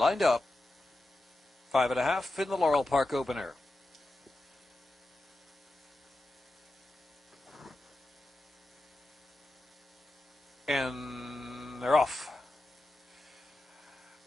lined up. Five and a half in the Laurel Park opener. And they're off.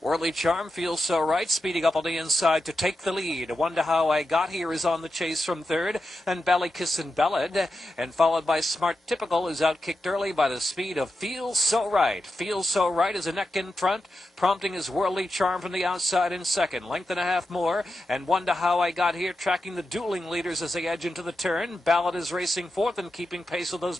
Worldly Charm feels so right, speeding up on the inside to take the lead. Wonder How I Got Here is on the chase from third, and Ballykiss and Ballad, and followed by Smart Typical is outkicked early by the speed of Feels So Right. Feels So Right is a neck in front, prompting his Worldly Charm from the outside in second. Length and a half more, and Wonder How I Got Here tracking the dueling leaders as they edge into the turn. Ballad is racing fourth and keeping pace with those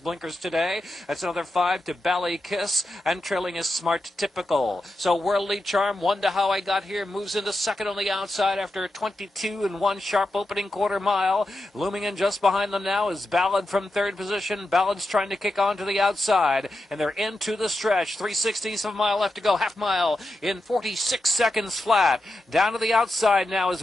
blinkers today. That's another five to Ballykiss, and trailing is Smart Typical. So Worldly Charm Wonder How I Got Here moves into second on the outside after a 22 and one sharp opening quarter mile. Looming in just behind them now is Ballad from third position. Ballad's trying to kick on to the outside, and they're into the stretch. 360ths of a mile left to go, half mile in 46 seconds flat. Down to the outside now is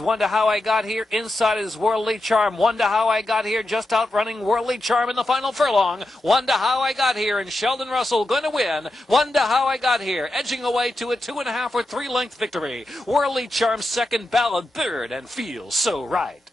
Wonder How I Got Here. Inside is Worldly Charm. Wonder How I Got Here just outrunning Worldly Charm in the final furlong. Wonder How I Got Here, and Sheldon Russell going to win. Wonder How I Got Here, edging away to a two and a half or three length victory. Worldly Charm second, Ballad third, and feels so right.